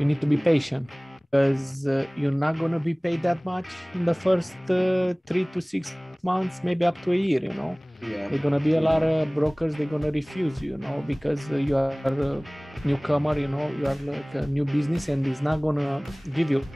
you need to be patient because uh, you're not going to be paid that much in the first uh, three to six months, maybe up to a year, you know. Yeah. There's going to be a lot of brokers, they're going to refuse you, you know, because uh, you are a newcomer, you know, you are like a new business and it's not going to give you.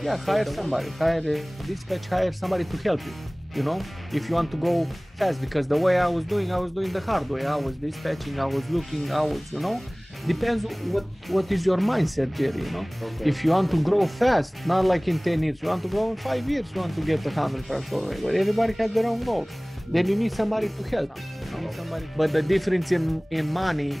Yeah, hire somebody, hire a dispatch, hire somebody to help you. You know, if you want to go fast, because the way I was doing, I was doing the hard way. I was dispatching, I was looking, I was, you know, depends what what is your mindset jerry you know. Okay. if you want to grow fast not like in 10 years you want to grow in five years you want to get a hundred trucks already but everybody has their own goals. Then you need somebody to help you know. Somebody but the difference in in money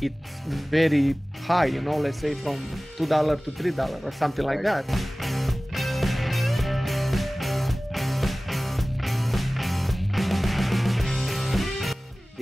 it's very high you know let's say from two dollar to three dollar or something like that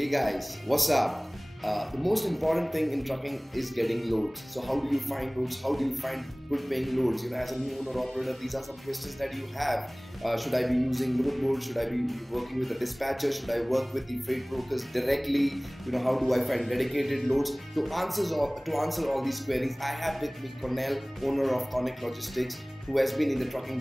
Hey guys, what's up? Uh, the most important thing in trucking is getting loads. So how do you find loads? How do you find good paying loads? You know, as a new owner operator, these are some questions that you have. Uh, should I be using load boards? Should I be working with a dispatcher? Should I work with the freight brokers directly? You know, how do I find dedicated loads? To answers all to answer all these queries, I have with me Cornel, owner of Conic Logistics, who has been in the trucking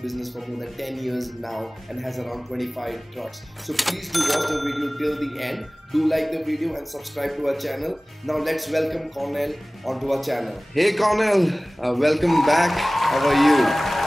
business for more than 10 years now and has around 25 trucks. So please do watch the video till the end. Do like the video and subscribe to our channel. Now let's welcome Cornel onto our channel. Hey Cornel, uh, welcome back. How are you?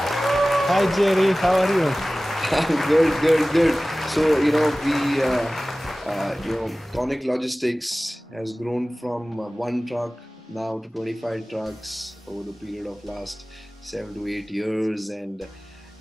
hi jerry how are you good, good, good. So you know we, uh, uh, you know, Conic Logistics has grown from uh, one truck now to 25 trucks over the period of last seven to eight years, and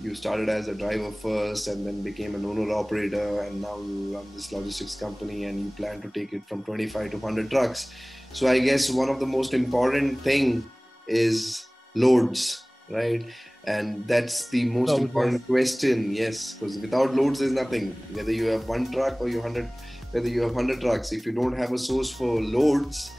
you started as a driver first, and then became an owner operator, and now you run this logistics company, and you plan to take it from 25 to 100 trucks. So I guess one of the most important thing is loads, right? And that's the most Loads, important question. Yes, because without loads, there's nothing. Whether you have one truck or you hundred, whether you have hundred trucks, if you don't have a source for loads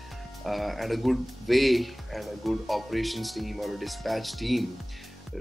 uh, and a good way and a good operations team or a dispatch team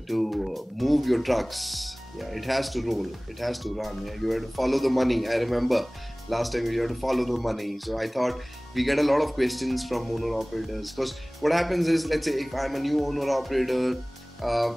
to move your trucks, yeah, it has to roll. It has to run. Yeah, you have to follow the money. I remember last time you have to follow the money. So I thought we get a lot of questions from owner operators because what happens is, let's say if I'm a new owner operator. Uh,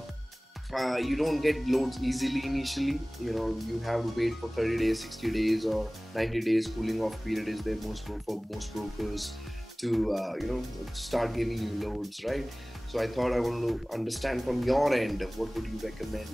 uh, you don't get loads easily initially. You know, you have to wait for 30 days, 60 days, or 90 days cooling off period is there most for most brokers to uh, you know start giving you loads, right? So I thought I want to understand from your end what would you recommend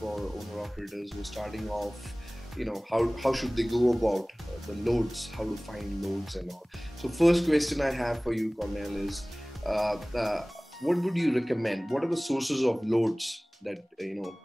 for owner operators who are starting off. You know how how should they go about uh, the loads, how to find loads and all. So first question I have for you, Cornel, is uh, uh, what would you recommend? What are the sources of loads that you know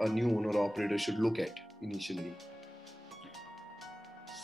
a new owner operator should look at initially?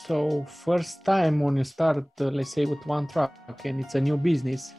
So first time when you start uh, let's say with one truck and it's a new business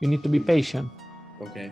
you need to be patient. Okay.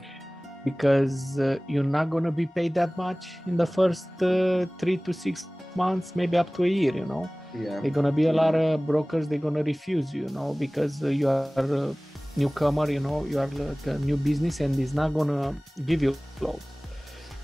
because uh, you're not going to be paid that much in the first uh, three to six months maybe up to a year you know? Yeah. they're going to be a lot of brokers they're going to refuse you, you know? Because uh, you are a newcomer you know? You are like a new business and it's not going to give you load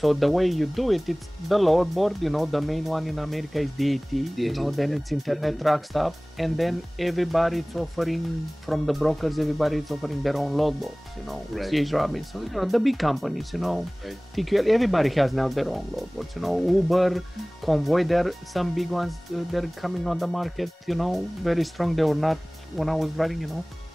so the way you do it it's the load board you know the main one in america is dat, you know then yeah. it's internet truck stop and then everybody is offering from the brokers everybody is offering their own load boards you know Right. ch robinson you know the big companies you know Right. TQL, everybody has now their own load boards. You know, Uber, Convoy, there some big ones. Uh, they're coming on the market. You know, very strong. They were not when I was driving. You know,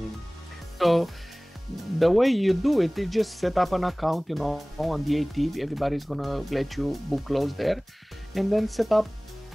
Mm. so the way you do it is just set up an account. You know, on DAT, everybody's gonna let you book loads there, and then set up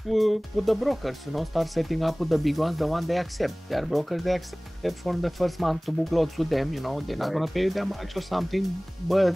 uh, with the brokers. You know, start setting up with the big ones, the one they accept. Their brokers. They accept for the first month to book loads with them. You know, they're not Right. gonna pay you that much or something, but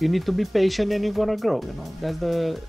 you need to be patient and you're gonna grow you know that's the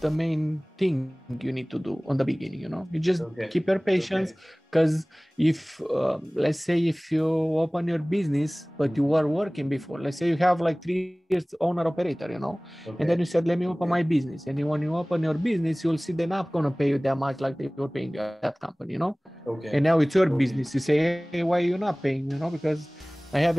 the main thing you need to do on the beginning you know you just Okay. keep your patience because if uh, let's say if you open your business but you were working before let's say you have like three years owner operator you know Okay. and then you said let me open my business and when you open your business you'll see they're not gonna pay you that much like they were paying that company you know okay. and now it's your Okay. business you say hey why you not paying you know because i have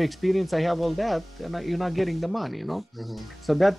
experience i have all that and I- you're not getting the money you know Mhm. so that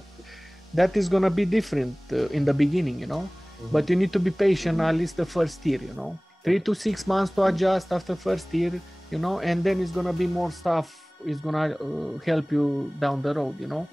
that is going to be different uh, in the beginning you know? Mhm. but you need to be patient at least the first year you know? Three to six months to adjust after first year you know? And then it's going to be more stuff is gonna uh, help you down the road you know?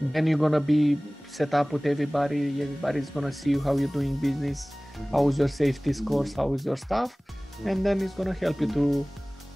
Then you're gonna be set up with everybody everybody's gonna see how you're doing business how is your safety scores how is your stuff and then it's gonna help you to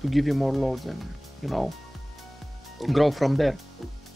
to give you more loads and you know Okay. grow from there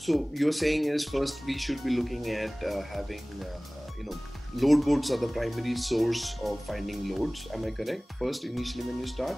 So you're saying is first we should be looking at uh, having uh, you know load boards are the primary source of finding loads. Am I correct? First, initially when you start.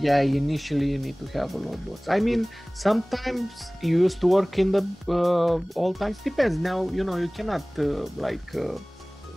yeah initially you need to have a load boards i mean sometimes you used to work in the uh, all times depends now you know you cannot uh, like uh,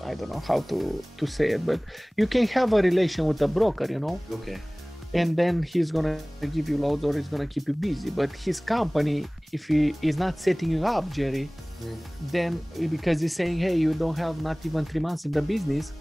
i don't know how to to say it but you can have a relation with a broker you know Okay. And then he's gonna give you loads or he's gonna keep you busy but his company if he is not setting you up jerry Mm. then because he's saying hey you don't have not even three months in the business.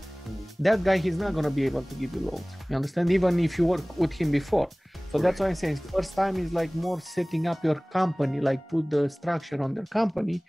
That guy he's not gonna be able to give you loads. You understand? Even if you work with him before. So that's why I'm saying first time is like more setting up your company, like put the structure on their company,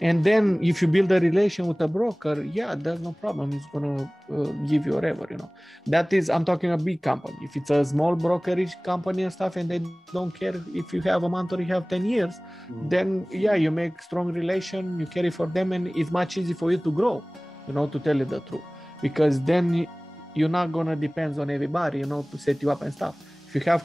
and then if you build a relation with a broker, yeah, there's no problem. He's gonna uh, give you whatever, you know. That is, I'm talking a big company. If it's a small brokerage company and stuff, and they don't care if you have a month or you have ten years, Mm. then yeah, you make strong relation, you carry for them, and it's much easier for you to grow. You know, to tell you the truth, because then you're not gonna depend on everybody, you know, to set you up and stuff. If you have a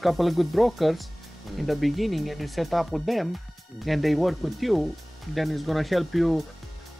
couple of good brokers in the beginning and you set up with them, Mm. and they work with you, then it's gonna help you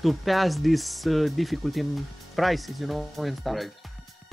to pass this uh, difficulty in prices, you know, and stuff. Right.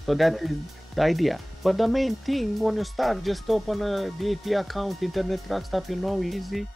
So that Right. is the idea. But the main thing when you start, just open a DAT account, internet truck stop, you know, easy.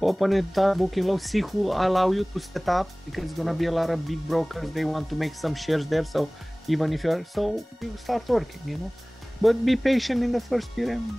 Open it, start booking low, see who allow you to set up because it's gonna be a lot of big brokers. They want to make some shares there. So even if you're so you start working, you know. But be patient in the first year and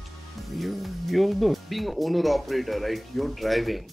you you'll do. Being an owner operator right you're driving.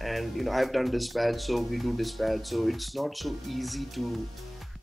And you know i've done dispatch so we do dispatch. So it's not so easy to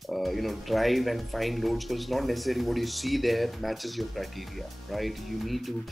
uh, you know drive and find loads because not necessarily what you see there matches your criteria right? You need to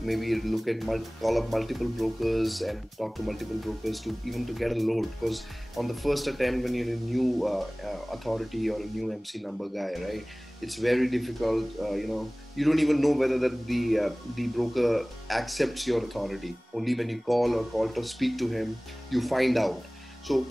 maybe look at call up multiple brokers and talk to multiple brokers to even to get a load. Because on the first attempt when you're a new uh, uh, authority or a new mc number guy right it's very difficult uh, you know you don't even know whether that the uh, the broker accepts your authority. Only when you call or call to speak to him you find out. So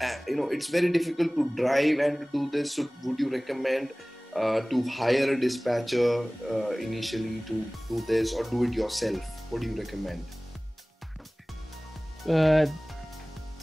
uh, you know it's very difficult to drive and to do this. So would you recommend uh, to hire a dispatcher uh, initially to do this or do it yourself what do you recommend Uh,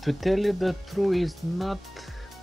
to tell you the truth, is not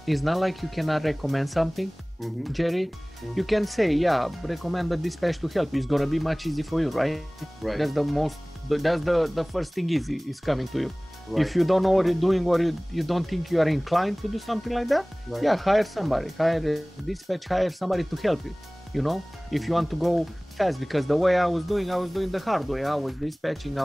it's not like you cannot recommend something, mm-hmm. Jerry. Mhm. You can say, yeah, recommend the dispatch to help. It's gonna be much easy for you, right? right That's the most. That's the the first thing easy is coming to you. Right, If you don't know what you're doing or you, you don't think you are inclined to do something like that, right. yeah, hire somebody. Hire a dispatch. Hire somebody to help you. You know, if you mm-hmm. want to go fast, because the way I was doing, I was doing the hard way. I was dispatching. I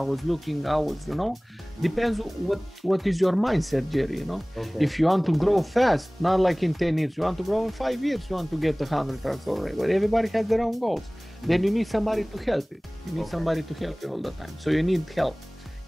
was looking. I was, you know, mm-hmm. depends what what is your mindset, Jerry. You know, okay. if you want to grow fast, not like in 10 years, you want to grow in five years, you want to get a hundred trucks already. But everybody has their own goals. Mm-hmm. Then you need somebody to help you. You need Okay. somebody to help you all the time. So you need help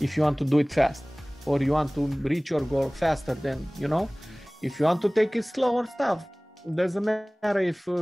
if you want to do it fast, or you want to reach your goal faster than you know. If you want to take it slower stuff, doesn't matter if uh,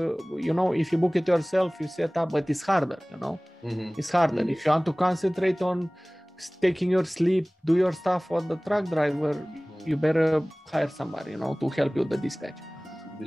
you know if you book it yourself, you set up, but it's harder. You know, Mhm. it's harder. Mhm. If you want to concentrate on taking your sleep, do your stuff for the truck driver, you better hire somebody, you know, to help you with the dispatch.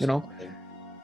You know.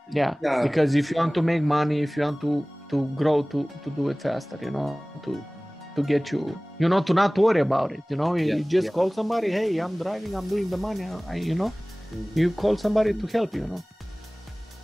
Yeah. Yeah. Because if you want to make money, if you want to to grow, to to do it faster, you know, to to get you, you know, to not worry about it. You know, you, Yeah, you just yeah. call somebody. Hey, I'm driving. I'm doing the money. I, you know, Mhm. you call somebody to help you. You know,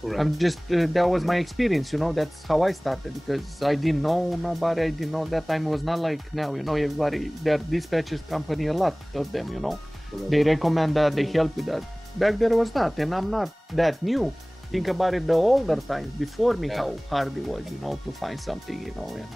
Correct. I'm just uh, that was my experience. You know, that's how I started because I didn't know nobody. I didn't know that time was not like now. You know, everybody. Are dispatches company, a lot of them. You know Correct. they recommend that they help you that back there was not and i'm not that new think about it the older times before me Yeah. how hard it was you know to find something you know and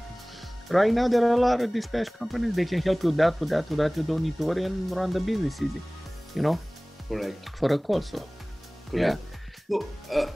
right now there are a lot of dispatch companies they can help you that to that to that you don't need to worry and run the business easy you know Correct. for a call so Correct. So, uh,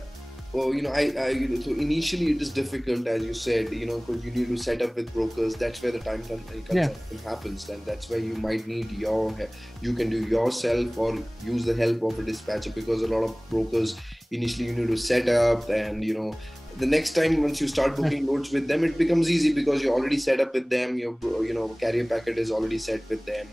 well, you know, I, I, so initially it is difficult, as you said, you know, because you need to set up with brokers. That's where the time con- Yeah. consumption happens. And that's where you might need your, you can do yourself or use the help of a dispatcher because a lot of brokers initially you need to set up and you know the next time once you start booking loads with them, it becomes easy because you're already set up with them. Your you know carrier packet is already set with them.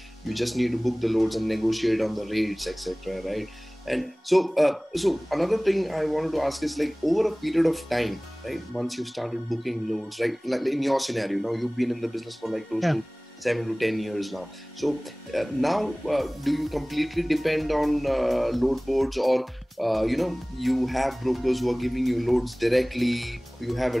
You just need to book the loads and negotiate on the rates, etc. Right? And so, uh, so another thing I wanted to ask is like over a period of time, right? Once you've started booking loads, right? Like in your scenario, now you've been in the business for like close yeah. to seven to ten years now. So uh, now, uh, do you completely depend on uh, load boards, or uh, you know, you have brokers who are giving you loads directly? You have a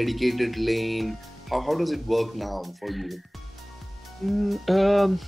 dedicated lane. How how does it work now for you? Mm, um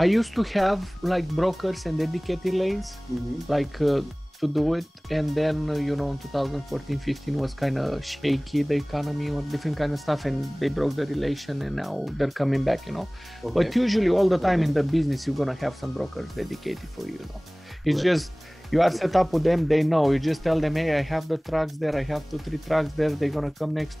I used to have like brokers and dedicated lanes, mm-hmm. like uh, to do it, and then you know, in 2014, 15 was kind of shaky the economy or different kind of stuff, and they broke the relation, and now they're coming back, you know. Okay. But usually, all the time okay. in the business, you're gonna have some brokers dedicated for you, you know. It's right. just you are set up with them they know you just tell them hey i have the trucks there i have two three trucks there they're gonna come next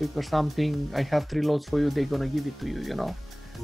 week or something i have three loads for you they're gonna give it to you you know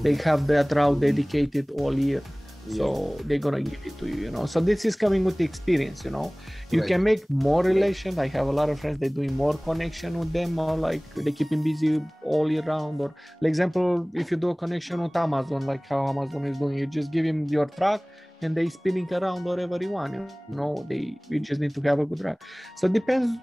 they have that route mm-hmm. dedicated all year so they're gonna give it to you you know? So this is coming with the experience you know? You right. can make more relation i have a lot of friends they're doing more connection with them or like they keep them busy all year round or like example if you do a connection with amazon like how amazon is doing you just give him your truck and they spinning around you want you know? They you just need to have a good truck so it depends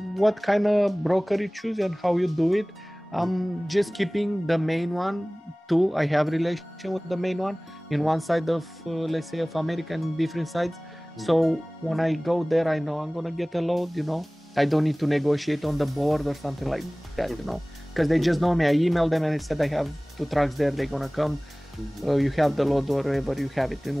what kind of broker you choose and how you do it I'm just keeping the main one. Two, I have relation with the main one in one side of, uh, let's say, of American different sides. Mm. So when I go there, I know I'm gonna get a load. You know, I don't need to negotiate on the board or something like that. You know, because they just know me. I emailed them and I said I have two trucks there. They're gonna come. Mm-hmm. Uh, you have the load or wherever you have it in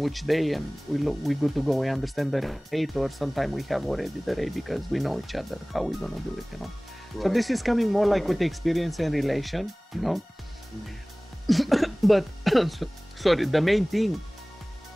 which day, and we lo- we good to go. We understand the rate, or sometime we have already the rate because we know each other how we're gonna do it. You know. So this is coming more like right. with experience and relation, you know. Mm-hmm. but so, sorry, the main thing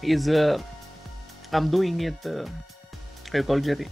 is uh, I'm doing it. Uh, I call Jerry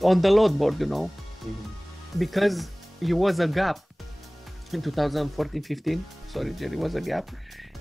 on the load board, you know, mm-hmm. because it was a gap in 2014-15. Sorry, Jerry, was a gap,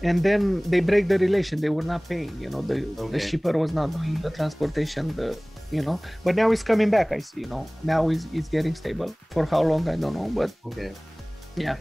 and then they break the relation. They were not paying. You know, the okay. the shipper was not doing the transportation. The you know? But now it's coming back i see you know? Now it's, it's getting stable. For how long i don't know but okay. Yeah.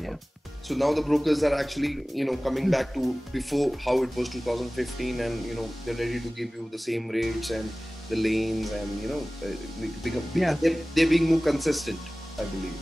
Yeah. So now the brokers are actually you know coming back to before how it was 2015 and you know they're ready to give you the same rates and the lanes and you know uh, become, yeah. they're, they're being more consistent i believe.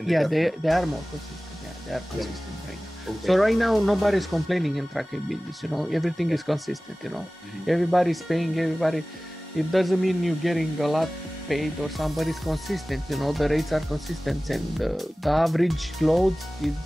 Yeah they, they are more consistent. Yeah they are consistent yeah. right Okay. So right now nobody's complaining in trucking business. You know everything is consistent. You know mm-hmm. everybody's paying everybody. It doesn't mean you're getting a lot paid or somebody's consistent. You know the rates are consistent and the, the average loads is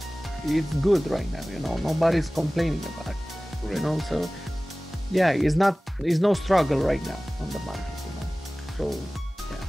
is good right now. You know nobody's complaining about it. Right. You know so yeah, it's not it's no struggle right now on the market. You know so yeah.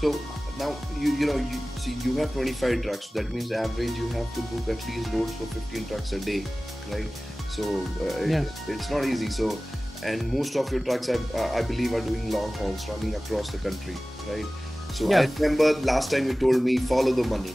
So now you you know you see you have 25 trucks that means average you have to book at least loads for 15 trucks a day right so uh, yeah. it, it's not easy so and most of your trucks I, uh, I believe are doing long hauls running across the country right so yeah. i remember last time you told me follow the money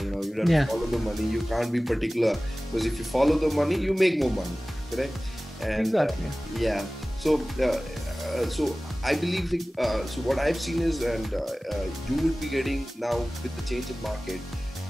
you know you don't yeah. follow the money you can't be particular because if you follow the money you make more money correct and exactly. Uh, yeah so uh, uh, so I believe uh, so. What I've seen is, and uh, uh, you will be getting now with the change in market.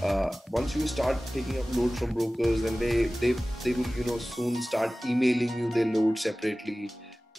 Uh, once you start taking up load from brokers, and they they they will you know soon start emailing you their load separately.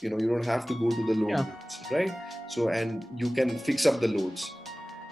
You know you don't have to go to the load, yeah. right? So and you can fix up the loads.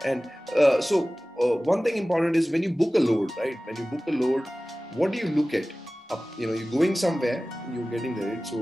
And so one thing important is when you book a load, right? When you book a load, what do you look at? Up, you know, you're going somewhere, you're getting there. So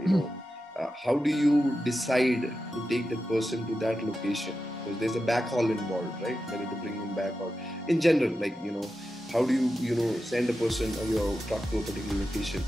you know uh, how do you decide to take the person to that location? Because there's a backhaul involved right? Whether to bring him back or in general like you know how do you you know send a person or your truck to a particular location?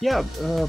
Yeah uh,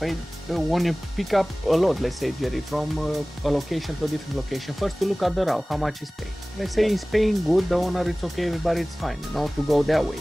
I, uh, when you pick up a load let's say jerry from uh, a location to a different location first to look at the route how much is paying let's say yeah. he's paying good the owner it's okay everybody it's fine you know to go that way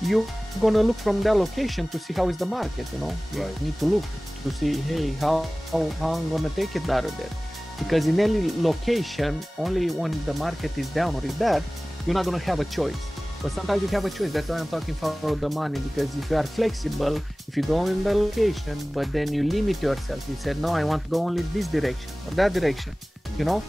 you're gonna look from that location to see how is the market you know you right. need to look to see hey how, how, how i'm gonna take it out of there because in any location only when the market is down or is bad you're not gonna have a choice but sometimes you have a choice that's why i'm talking about the money because if you are flexible if you go in the location but then you limit yourself you said no i want to go only this direction or that direction you know.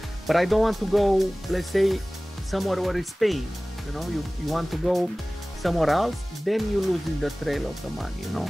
But I don't want to go, let's say, somewhere where it's paying. You know, you, you want to go somewhere else, then you losing the trail of the money, you know.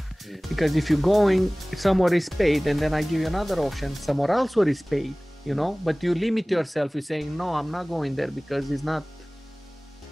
Because if you're going somewhere is paid, and then I give you another option somewhere else where is paid, you know, but you limit yourself. You're saying, no, I'm not going there because it's not.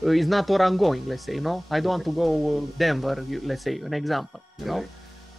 uh, It's not where I'm going. Let's say, you know, I don't want to go Denver. You, let's say, an example, you know,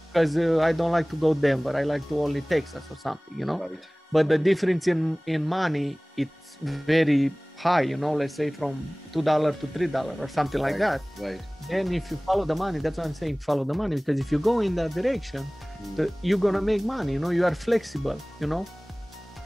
because uh, I don't like to go Denver. I like to only Texas or something, you know Right. But the difference in in money it's very high you know let's say from two dollar to three dollar or something like that Right. then if you follow the money that's what i'm saying follow the money because if you go in that direction Mm. the, you're gonna make money you know you are flexible you know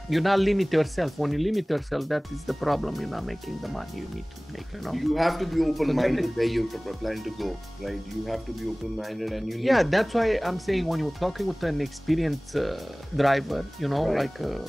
you not limit yourself when you limit yourself that is the problem you're not making the money you need to make you know You have to be open-minded is- where you plan to go, right? You have to be open-minded, and you need yeah that's why i'm saying when you're talking with an experienced uh, driver you know Right. like uh,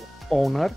owner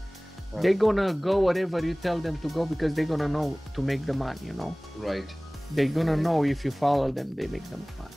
Right. they're gonna go wherever you tell them to go because they're gonna know to make the money you know right. they're gonna Right. know if you follow them they make the money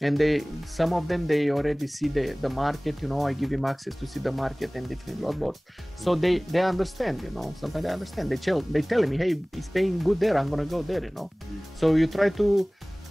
and they some of them they already see the the market you know i give them access to see the market and different load boards so they they understand you know sometimes they understand. They tell they tell me hey it's paying good there. I'm gonna go there you know. Mm. so you try to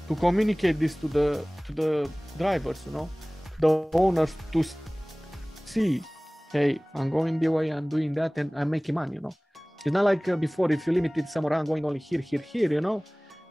to communicate this to the to the drivers you know the owners to see hey i'm going the way i'm doing that and i'm making money you know. It's not like uh, before if you limited somewhere i'm going only here here here you know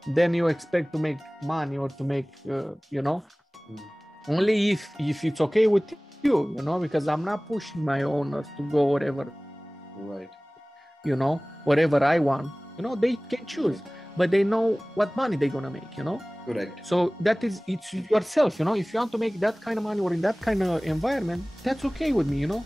then you expect to make money or to make uh, you know Mm. only if if it's okay with you you know because i'm not pushing my owners to go whatever Right. you know whatever i want you know they can choose but they know what money they're gonna make you know Correct. so that is it's yourself you know if you want to make that kind of money or in that kind of environment that's okay with me you know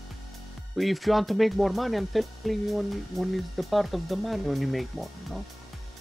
if you want to make more money i'm telling you when, when it's the part of the money when you make more you know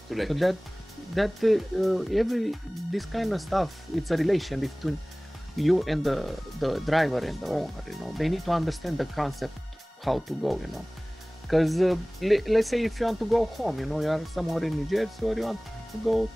Correct. so that that uh, uh, every this kind of stuff it's a relation between you and the the driver and the owner you know. They need to understand the concept how to go you know. Because uh, le- let's say if you want to go home you know you are somewhere in new jersey or you want to go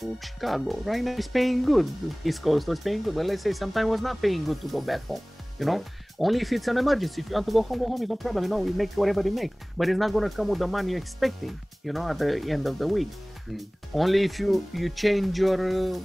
to chicago. Right now it's paying good. East coast was paying good but let's say sometimes was not paying good to go back home you know. Right. only if it's an emergency. If you want to go home go home. It's no problem you know. You make whatever you make. But it's not going to come with the money you're expecting you know at the end of the week Mm. only if you you change your uh,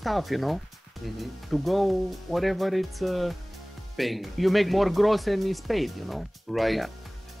stuff you know Mhm. to go whatever it's uh, Paying. you make more gross and it's paid you know Right. Yeah.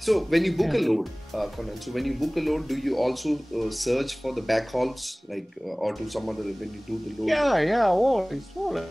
So when you book a Yeah. load, uh, Cornel, so when you book a load, do you also uh, search for the back backhauls, like, uh, or to some other when you do the load? yeah yeah always always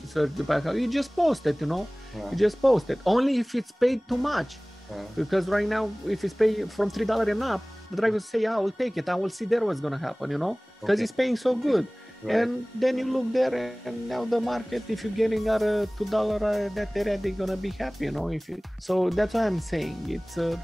you search the back you just post it you know Uh, you just post it only if it's paid too much uh, because right now if it's paid from three dollar and up the drivers say yeah, i will take it i will see there what's gonna happen you know because Okay. it's paying so good right. and then you look there and now the market if you're getting at a two dollar uh, that area they're gonna be happy you know if you so that's what i'm saying it's uh,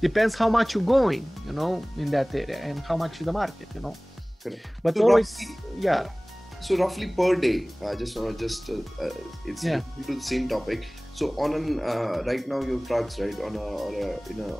depends how much you're going you know in that area and how much is the market you know Correct. but So always roughly- yeah So roughly per day, uh, just uh, just uh, uh, it's Yeah. to the same topic. So on an uh, right now your trucks right on a or a in a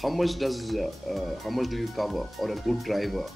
how much does uh, uh, how much do you cover or a good driver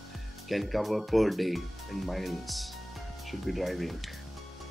can cover per day in miles? Should be driving.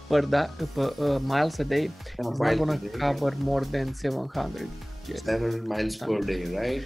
Per, that, per uh, miles a day Uh, it's not per day, cover more than 700 yes. 700 miles per day right?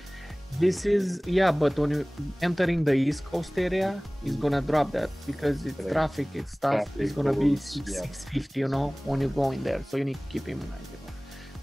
This is yeah but when you entering the east coast area it's gonna drop that because it's Correct. traffic it's stuff Traffic, it's gonna be six, yeah. 650 you know when you go in there. So you need to keep in mind you know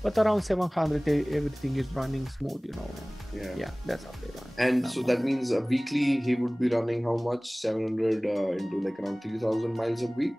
but around 700 e- everything is running smooth you know. Yeah, yeah that's how they run. And No. so that means uh, weekly he would be running how much? 700 uh, into like around 3000 miles a week?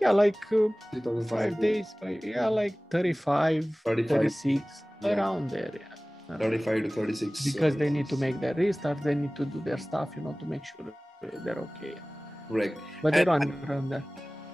Yeah like uh, 3500 five days five, yeah like 35 35, 36 Yeah. around there yeah. Around. 35 to 36 because uh, they need to make their restart they need to do their stuff you know to make sure uh, they're okay. Correct but they And- run around there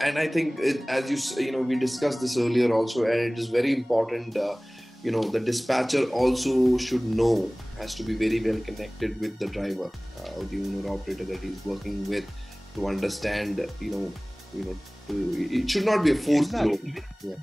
and i think it, as you you know we discussed this earlier also and it is very important uh, you know the dispatcher also should know has to be very well connected with the driver uh, or the owner operator that he's working with to understand you know you know to, it should not be a forced load Yeah.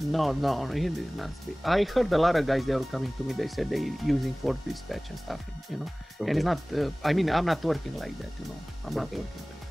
No, no, no, it is not. I heard a lot of guys they were coming to me. They said they using for dispatch and stuff, you know. And it's not. Uh, I mean, I'm not working like that, you know. I'm not working. Like that.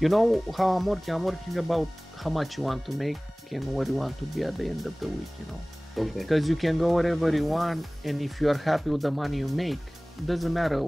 You know how I'm working? I'm working about how much you want to make and where you want to be at the end of the week, you know. Okay. because you can go wherever you want and if you are happy with the money you make doesn't matter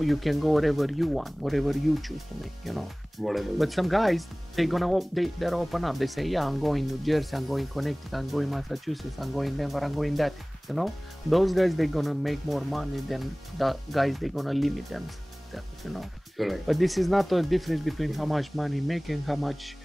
you can go wherever you want whatever you choose to make you know Whatever. but some guys they're gonna they, they're open up they say yeah i'm going new jersey i'm going connecticut i'm going massachusetts i'm going denver i'm going that you know those guys they're gonna make more money than the guys they're gonna limit themselves you know Correct. but this is not a difference between how much money you make and how much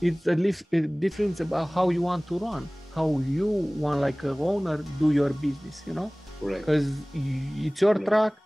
it's a, lif- a difference about how you want to run how you want like a owner do your business you know? Because it's your truck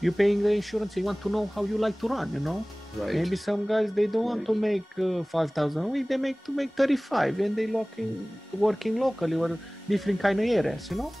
you're paying the insurance you want to know how you like to run you know? Right. maybe some guys they don't want to make uh, 5000 a week they make to make 35 and they looking working locally or different kind of areas you know?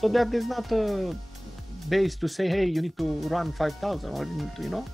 So that is not a base to say hey you need to run 5000 or you need to you know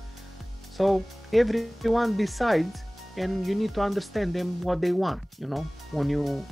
so everyone decides and you need to understand them what they want you know? When you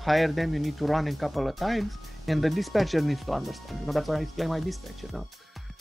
hire them you need to run a couple of times and the dispatcher needs to understand you know? That's why i explain my dispatcher now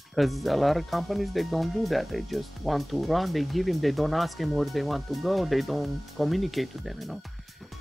because a lot of companies they don't do that. They just want to run they give him they don't ask him where they want to go they don't communicate to them you know?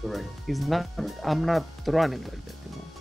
Correct. it's not i'm not running like that you know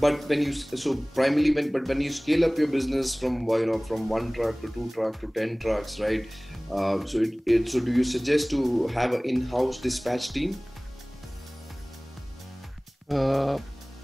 But when you so primarily when but when you scale up your business from you know from one truck to two truck to ten trucks, right? Uh, so it, it so do you suggest to have an in-house dispatch team? uh,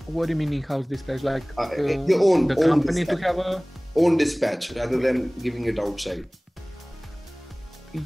what do you mean in-house dispatch like Uh, uh, your own- the own company to have a Own dispatch rather than giving it outside.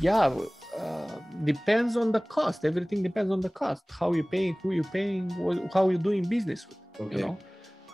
yeah uh, depends on the cost everything depends on the cost how you paying who you paying how you doing business with Okay. you know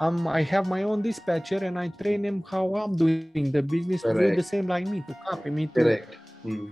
um i have my own dispatcher and i train him how i'm doing the business to do the same like me to copy me to Correct. Hmm.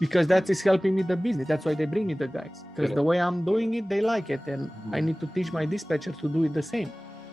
because that is helping me the business that's why they bring me the guys because the way i'm doing it they like it and i Mhm. need to teach my dispatcher to do it the same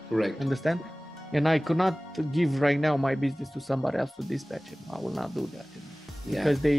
Correct. understand and i could not give right now my business to somebody else to dispatch it i will not do that you know, Yeah. because they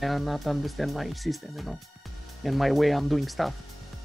cannot understand my system you know and my way i'm doing stuff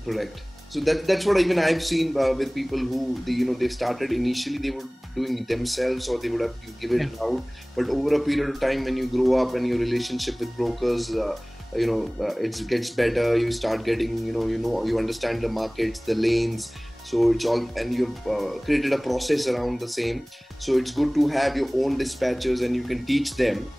Correct. So that that's what even I've seen uh, with people who they, you know they started initially they were doing it themselves or they would have given it out, but over a period of time when you grow up and your relationship with brokers, uh, you know uh, it gets better. You start getting you know you know you understand the markets, the lanes. So it's all and you've uh, created a process around the same. So it's good to have your own dispatchers and you can teach them.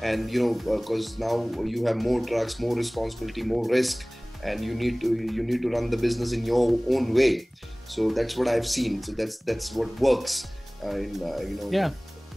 And you know because now you have more trucks, more responsibility, more risk and you need to you need to run the business in your own way. So that's what i've seen. So that's that's what works uh, in uh, you know. Yeah.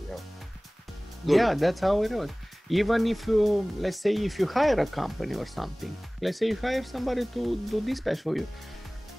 Yeah. Yeah that's how it was. Even if you let's say if you hire a company or something let's say you hire somebody to do dispatch for you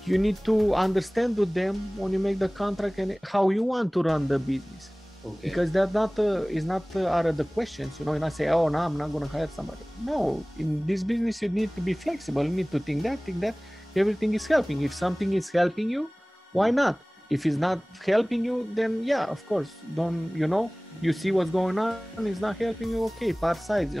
you need to understand with them when you make the contract and how you want to run the business okay. Because that not uh, is not uh, out of the questions you know and i say oh no i'm not going to hire somebody. No in this business you need to be flexible you need to think that think that everything is helping. If something is helping you why not? If it's not helping you then yeah of course don't you know you see what's going on it's not helping you okay part sides you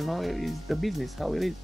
know it's the business how it is.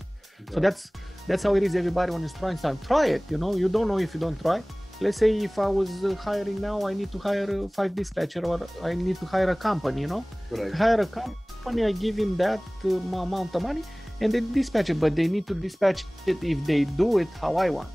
So that's that's how it is everybody when it's trying something try it you know you don't know if you don't try let's say if i was uh, hiring now i need to hire uh, five dispatcher or i need to hire a company you know? Correct hire a company i give him that uh, amount of money and they dispatch it but they need to dispatch it if they do it how i want.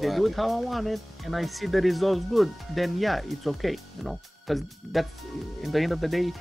They do it how i want it and i see the results good then yeah it's okay you know? Because that's in the end of the day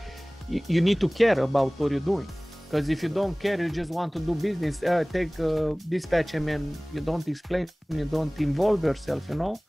you, you need to care about what you're doing. Because if you don't care you just want to do business uh, take uh, dispatch him and you don't explain you don't involve yourself you know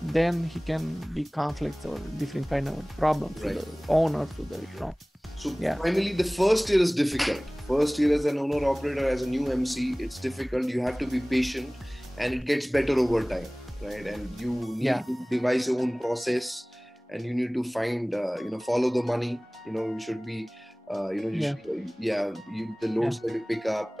then he can be conflicts or different kind of problems Right. to the owner to the you know so Yeah. primarily the first year is difficult first year as an owner operator as a new mc it's difficult you have to be patient and it gets better over time right and you need Yeah. to devise your own process and you need to find uh, you know follow the money you know you should be uh, you know you Yeah. should, yeah you, the loads that you pick up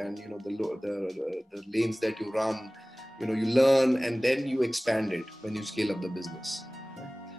and you know the, lo- the the the lanes that you run you know you learn and then you expand it when you scale up the business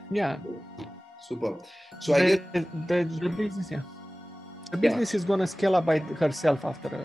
yeah. Super so i guess the, the, the business yeah. The Yeah. business is gonna scale up by herself after a,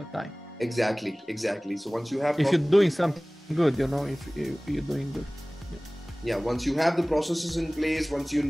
a time. Exactly exactly. So once you have if you're doing something good you know if you, you're doing good. Yeah once you have the processes in place once you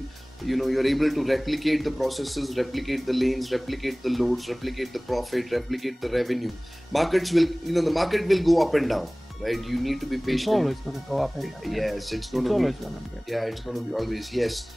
you know you're able to replicate the processes replicate the lanes replicate the loads replicate the profit replicate the revenue markets will you know the market will go up and down right? You need to be patient. It's always going to go up and down. Yes, it's going It's to always be. be. Yeah, it's going to be always yes.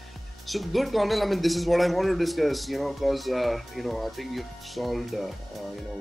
So good, Cornel. I mean, this is what I want to discuss. You know, because uh, you know, I think you've solved uh, uh, you know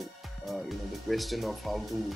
uh, you know the question of how to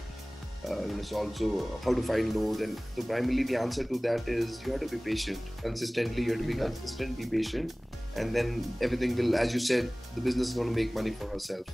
uh, you know solve so how to find loads and so primarily the answer to that is you have to be patient consistently. You have to be Yeah. consistent, be patient, and then everything will, as you said, the business is going to make money for herself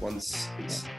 once it's yeah.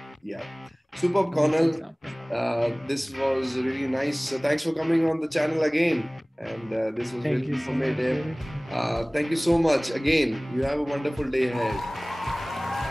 Superb, Cornel. Uh, this was really nice. So thanks for coming on the channel again. And uh, this was Thank really so informative. Uh, thank you so much. Again, you have a wonderful day ahead.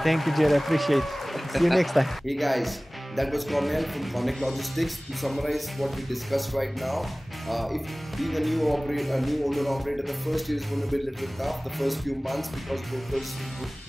Thank you, Jerry. Appreciate it. See you next time. Hey guys, that was Cornel from Connect Logistics. To summarize what we discussed right now, uh, if being a new operator, a new owner operator, the first year is going to be a little tough. The first few months because brokers,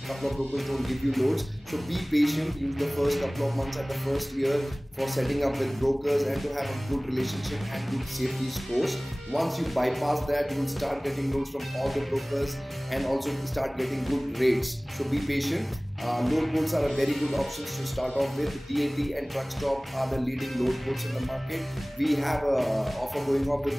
couple of brokers don't give you loads. So be patient. Use the first couple of months at the first year for setting up with brokers and to have a good relationship and good safety scores. Once you bypass that, you will start getting loads from all the brokers and also start getting good rates. So be patient. Uh, load boards are a very good options to start off with. DAT and truck stop are the leading load boards in the market. We have a offer going on with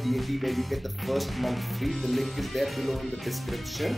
DAT where you get the first month free. The link is there below in the description.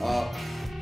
Uh,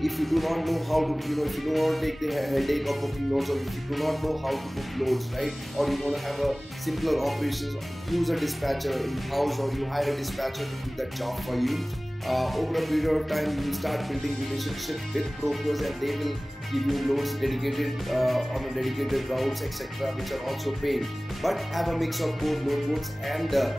if you do not know how to, you know, if you don't want to take the headache of booking loads, or if you do not know how to book loads, right, or you want to have a simpler operations, use a dispatcher in house, or you hire a dispatcher to do that job for you. Uh, over a period of time, you will start building relationship with brokers, and they will give you loads dedicated uh, on a dedicated routes, etc., which are also paid. But have a mix of both load boards and uh,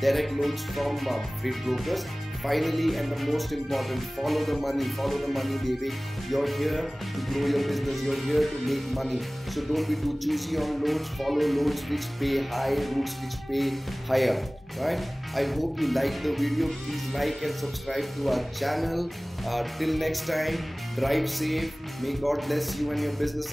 direct loads from uh, brokers. Finally and the most important follow the money follow the money baby you're here to grow your business. You're here to make money so don't be too choosy on loads. Follow loads which pay high routes which pay higher right? I hope you like the video. Please like and subscribe to our channel. Uh, till next time drive safe. May god bless you and your business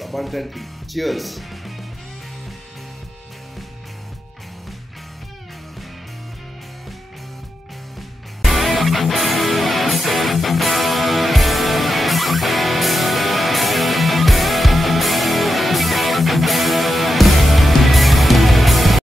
abundantly. Cheers